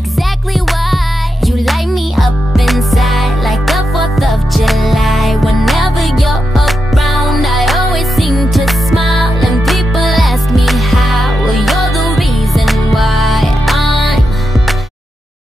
exactly